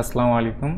আসসালামু আলাইকুম।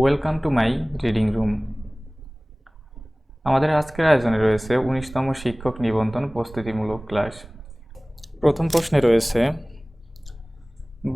Welcome to my reading room আমাদের আজকের আয়োজনে রয়েছে উনিশতম শিক্ষক নিবন্ধন প্রস্তুতিমূলক ক্লাস। প্রথম প্রশ্নে রয়েছে,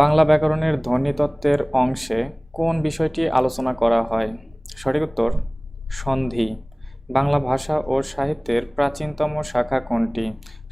বাংলা ব্যাকরণের ধ্বনিতত্ত্বের অংশে কোন বিষয়টি আলোচনা করা হয়? সঠিক উত্তর, সন্ধি। বাংলা ভাষা ও সাহিত্যের প্রাচীনতম শাখা কোনটি?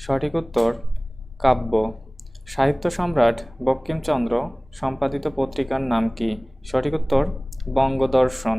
সঠিক উত্তর, কাব্য। সাহিত্য সম্রাট বঙ্কিমচন্দ্র সম্পাদিত পত্রিকার নাম কি? সঠিক উত্তর, বঙ্গদর্শন।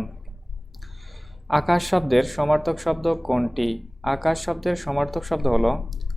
আকাশ শব্দের সমার্থক শব্দ কোনটি? আকাশ শব্দের সমার্থক শব্দ হল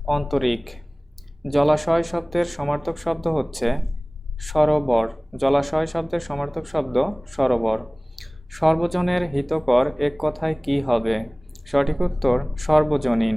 অন্তরিক। জলাশয় শব্দের সমার্থক শব্দ হচ্ছে সরোবর। জলাশয় শব্দের সমার্থক শব্দ সরোবর। সর্বজনের হিতকর এক কথায় কি হবে? সঠিক উত্তর, সর্বজনীন।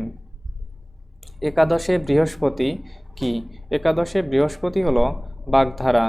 একাদশে বৃহস্পতি কি? একাদশে বৃহস্পতি হলো বাগধারা।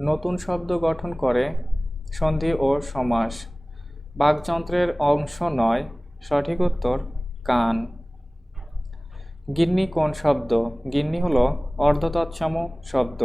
নতুন শব্দ গঠন করে সন্ধি ও সমাস। বাগযন্ত্রের অংশ নয়, সঠিক উত্তর কান। গিন্নি কোন শব্দ? গিন্নি হল অর্ধতৎসম শব্দ।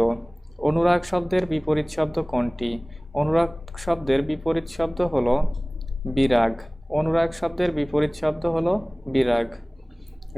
অনুরাগ শব্দের বিপরীত শব্দ কোনটি? অনুরাগ শব্দের বিপরীত শব্দ হল বিরাগ। অনুরাগ শব্দের বিপরীত শব্দ হল বিরাগ।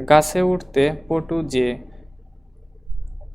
গাছে উঠতে পটু যে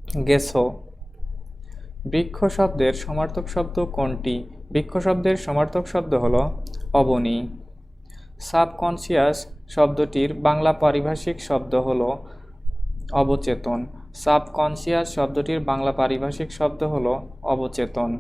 গেছো। বৃক্ষ শব্দের সমার্থক শব্দ কোনটি? বৃক্ষ শব্দের সমার্থক শব্দ হলো অবনী। সাবকনসিয়াস শব্দটির বাংলা পারিভাষিক শব্দ হল অবচেতন। সাবকনসিয়াস শব্দটির বাংলা পারিভাষিক শব্দ হল অবচেতন।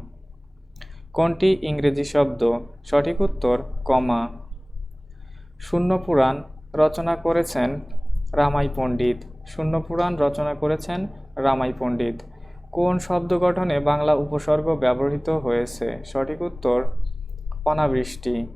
কোনটি ইংরেজি শব্দ? সঠিক উত্তর কমা। শূন্য পুরাণ রচনা করেছেন রামাই পণ্ডিত। শূন্য পুরাণ রচনা করেছেন রামাই পণ্ডিত। কোন শব্দ গঠনে বাংলা উপসর্গ ব্যবহৃত হয়েছে? সঠিক উত্তর, অনাবৃষ্টি।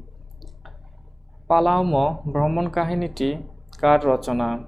পালাউম ভ্রমণ কাহিনীটি কার রচনা?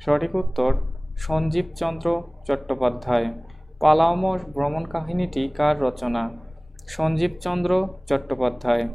সঠিক উত্তর সঞ্জীবচন্দ্র চট্টোপাধ্যায়। পালাউম ভ্রমণ কাহিনীটি কার রচনা? সঞ্জীবচন্দ্র চট্টোপাধ্যায়।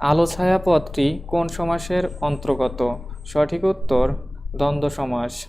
আলো ছায়া পদটি কোন সমাসের অন্তর্গত? সঠিক উত্তর, দ্বন্দ্ব সমাস।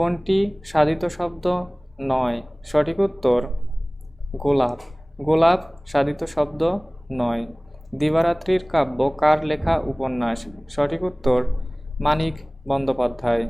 কোনটি সাধিত শব্দ নয়? সঠিক উত্তর, গোলাপ। গোলাপ সাধিত শব্দ নয়। দিবারাত্রির কাব্য কার লেখা উপন্যাস? সঠিক উত্তর, মানিক বন্দ্যোপাধ্যায়।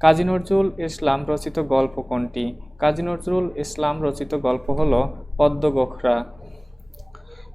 কাজী নজরুল ইসলাম রচিত গল্প কোনটি? কাজী নজরুল ইসলাম রচিত গল্প হল পদ্মগোখরা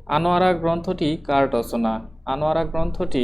আনোয়ারা গ্রন্থটি কার রচনা? আনোয়ারা গ্রন্থটি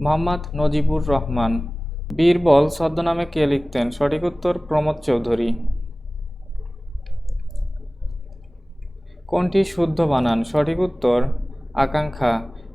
মোহাম্মদ নজিবুর রহমান। বীরবল ছদ্মনামে কে লিখতেন? সঠিক উত্তর প্রমোদ চৌধুরী। কোনটি শুদ্ধ বানান? সঠিক উত্তর আকাঙ্ক্ষা।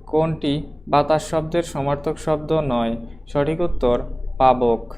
কোনটি বাতাস শব্দের সমার্থক শব্দ নয়? সঠিক উত্তর পাবক।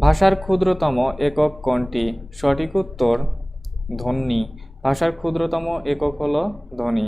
ভাষার ক্ষুদ্রতম একক কোনটি? সঠিক উত্তর ধ্বনি। ভাষার ক্ষুদ্রতম একক হলো ধ্বনি।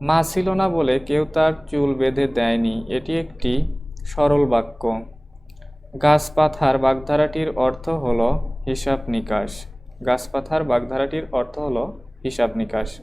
মা ছিল না বলে কেউ তার চুল বেঁধে দেয়নি। এটি একটি সরল বাক্য। গাছপাথার বাগধারাটির অর্থ হলো হিসাব নিকাশ। গাছপাথার বাগধারাটির অর্থ হলো হিসাব নিকাশ।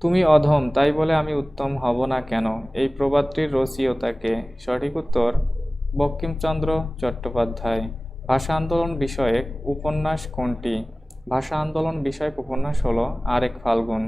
তুমি অধম, তাই বলে আমি উত্তম হব না কেন? এই প্রবাদটির রসিয়তাকে সঠিক উত্তর বঙ্কিমচন্দ্র চট্টোপাধ্যায়। ভাষা আন্দোলন বিষয়ক উপন্যাস কোনটি? ভাষা আন্দোলন বিষয়ক উপন্যাস হলো আরেক ফাল্গুন।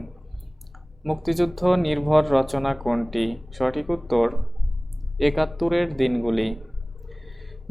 মুক্তিযুদ্ধ নির্ভর রচনা কোনটি? সঠিক উত্তর একাত্তরের দিনগুলি।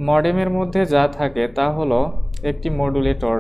মডেমের মধ্যে যা থাকে তা হলো একটি মডুলেটর।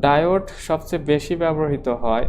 ডায়োড সবচেয়ে বেশি ব্যবহৃত হয়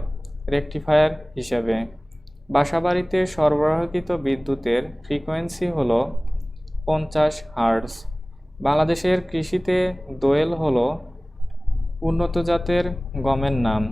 রেকটিফায়ার হিসেবে। বাসাবাড়িতে সরবরাহকৃত বিদ্যুতের ফ্রিকোয়েন্সি হল পঞ্চাশ হার্টস বাংলাদেশের কৃষিতে দোয়েল হল উন্নত জাতের গমের নাম।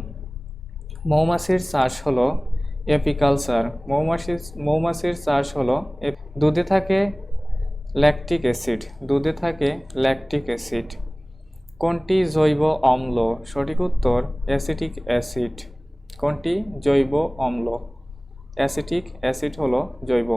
মৌমাছির চাষ হলো এপিকালচার। মৌমাছির মৌমাছির চাষ হলো দুধে থাকে ল্যাকটিক অ্যাসিড দুধে থাকে ল্যাকটিক অ্যাসিড কোনটি জৈব অম্ল? সঠিক উত্তর অ্যাসিটিক অ্যাসিড কোনটি জৈব অম্ল? অ্যাসিটিক অ্যাসিড হলো জৈব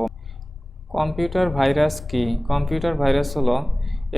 কম্পিউটার ভাইরাস কি? কম্পিউটার ভাইরাস হলো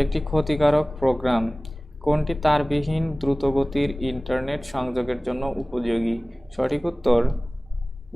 একটি ক্ষতিকারক প্রোগ্রাম। কোনটি তারবিহীন দ্রুতগতির ইন্টারনেট সংযোগের জন্য উপযোগী? সঠিক উত্তর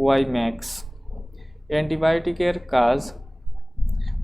ওয়াই ম্যাক্স অ্যান্টিবায়োটিকের কাজ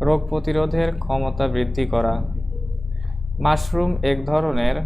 রোগ প্রতিরোধের ক্ষমতা বৃদ্ধি করা। মাশরুম এক ধরনের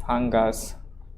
ফাঙ্গাস।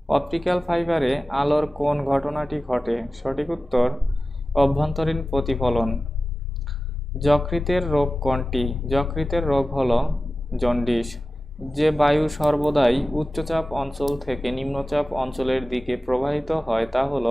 অপটিক্যাল ফাইবারে আলোর কোন ঘটনাটি ঘটে? সঠিক উত্তর, অভ্যন্তরীণ প্রতিফলন। যকৃতের রোগ কোনটি? যকৃতের রোগ হল জন্ডিস, যে বায়ু সর্বদাই উচ্চচাপ অঞ্চল থেকে নিম্নচাপ অঞ্চলের দিকে প্রবাহিত হয়, তা হল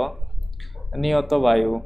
নিয়ত বায়ু।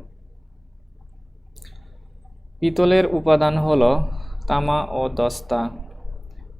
পিতলের উপাদান হল তামা ও দস্তা।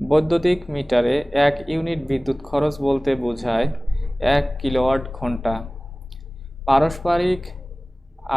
বৈদ্যুতিক মিটারে এক ইউনিট বিদ্যুৎ খরচ বলতে বোঝায় এক কিলোওয়াট ঘণ্টা। পারস্পরিক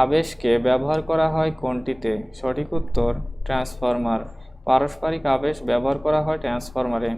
আবেশকে ব্যবহার করা হয় কোনটিতে? সঠিক উত্তর, ট্রান্সফরমার। পারস্পরিক আবেশ ব্যবহার করা হয় ট্রান্সফরমারে।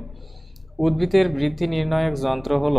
উদ্ভিদের বৃদ্ধি নির্ণায়ক যন্ত্র হল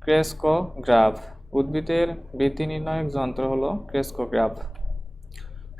ক্রেস্কোগ্রাফ। উদ্ভিদের বৃদ্ধি নির্ণায়ক যন্ত্র হল ক্রেস্কোগ্রাফ।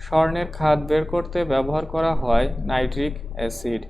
স্বর্ণের খাদ বের করতে ব্যবহার করা হয় নাইট্রিক অ্যাসিড।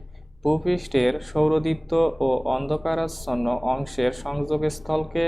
ভূপৃষ্ঠের সৌরদীপ্ত ও অন্ধকারাচ্ছন্ন অংশের সংযোগস্থলকে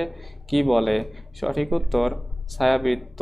কি বলে? সঠিক উত্তর, ছায়াবৃত্ত।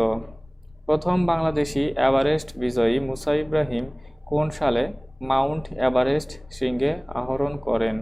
প্রথম বাংলাদেশি এভারেস্ট বিজয়ী মুসা ইব্রাহিম কোন সালে মাউন্ট এভারেস্ট শৃঙ্গে আহরণ করেন?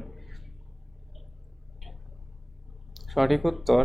সঠিক উত্তর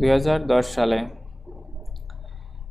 দু হাজার দশ সালে।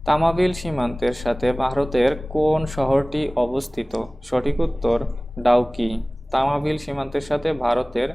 তামাবিল সীমান্তের সাথে ভারতের কোন শহরটি অবস্থিত? সঠিক উত্তর, ডাউকি। তামাবিল সীমান্তের সাথে ভারতের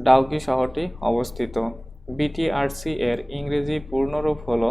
ডাউকি শহরটি অবস্থিত। বিটিআরসি এর ইংরেজি পূর্ণরূপ হল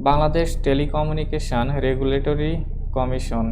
Bangladesh telecommunication regulatory commission.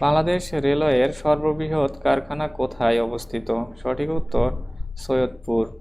Bangladesh রেলওয়ের সর্ববৃহৎ কারখানা কোথায় অবস্থিত? সঠিক উত্তর, সৈয়দপুর।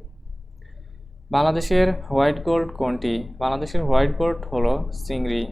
বাংলাদেশের হোয়াইট গোল্ড কোনটি? বাংলাদেশের হোয়াইট গোল্ড হলো চিংড়ি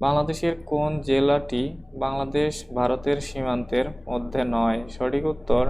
বাংলাদেশের কোন জেলাটি বাংলাদেশ ভারতের সীমান্তের মধ্যে নয়? সঠিক উত্তর,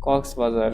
কক্সবাজার।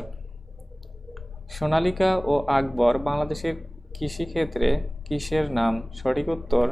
সোনালিকা ও আকবর বাংলাদেশের কৃষিক্ষেত্রে কিসের নাম? সঠিক উত্তর,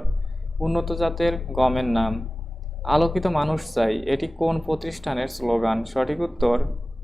উন্নত জাতের গমের নাম। আলোকিত মানুষ চাই, এটি কোন প্রতিষ্ঠানের স্লোগান? সঠিক উত্তর,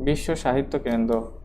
বিশ্ব সাহিত্য কেন্দ্র।